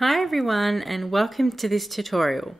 Hi everyone and welcome to this tutorial.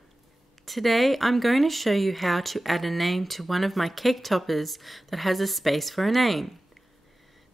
Today I'm going to show you how to add a name to one of my cake toppers that has a space for a name.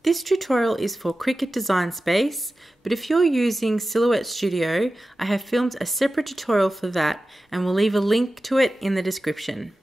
This tutorial is for Cricut Design Space, but if you're using Silhouette Studio, I have filmed a separate tutorial for that and will leave a link to it in the description.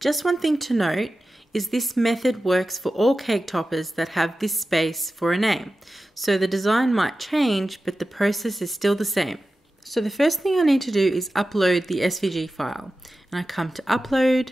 Just one thing to note is this method works for all cake toppers that have this space for a name. So the design might change, but the process is still the same. So the first thing I need to do is upload the SVG file. And I come to upload,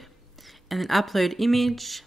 and then upload image,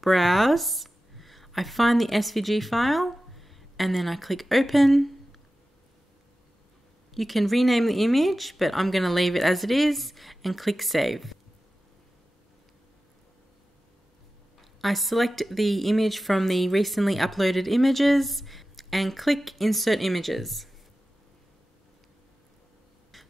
browse, I find the SVG file, and then I click open. You can rename the image, but I'm going to leave it as it is, and click save. I select the image from the recently uploaded images and click insert images.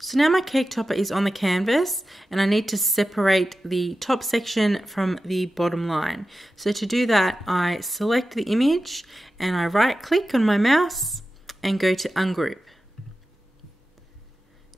So now my cake topper is on the canvas and I need to separate the top section from the bottom line. So to do that, I select the image and I right click on my mouse and go to ungroup.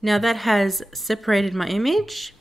Now that has separated my image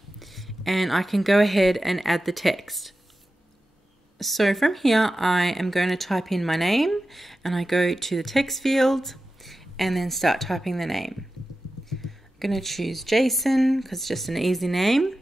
and I can go ahead and add the text. So from here, I am going to type in my name and I go to the text field and then start typing the name. I'm going to choose Jason because it's just an easy name.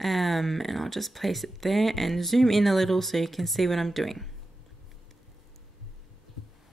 Um, and I'll just place it there and zoom in a little so you can see what I'm doing.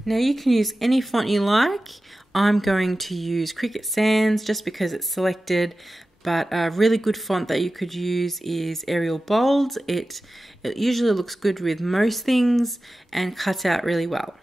Now you can use any font you like. I'm going to use Cricut Sans just because it's selected, but a really good font that you could use is Arial Bold. It, it usually looks good with most things and cuts out really well.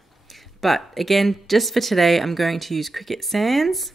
But again, just for today, I'm going to use Cricut Sans.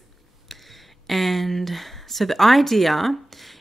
And so the idea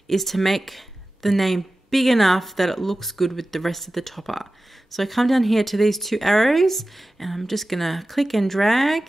is to make the name big enough that it looks good with the rest of the topper. So I come down here to these two arrows and I'm just gonna click and drag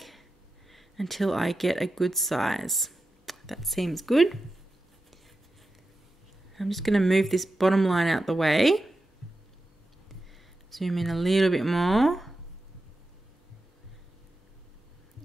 until I get a good size. That seems good. I'm just going to move this bottom line out the way. Zoom in a little bit more.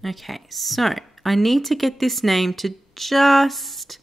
Okay, so I need to get this name to just,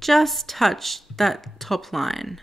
just touch that top line.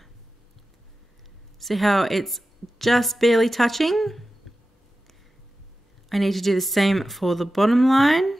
See how it's just barely touching? I need to do the same for the bottom line.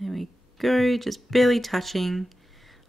There we go, just barely touching.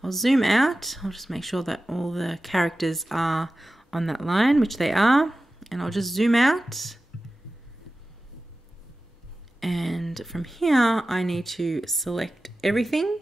I'll zoom out. I'll just make sure that all the characters are on that line, which they are. And I'll just zoom out. And from here, I need to select everything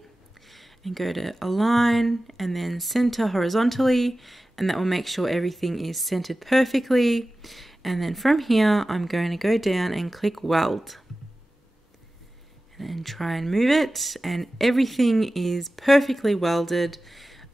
and go to align and then center horizontally. And that will make sure everything is centered perfectly. And then from here, I'm going to go down and click weld and try and move it and everything is perfectly welded.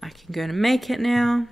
I can go to make it now.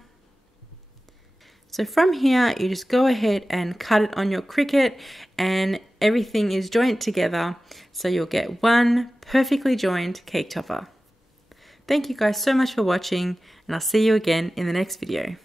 So from here, you just go ahead and cut it on your Cricut and everything is joined together. So you'll get one perfectly joined cake topper. Thank you guys so much for watching and I'll see you again in the next video.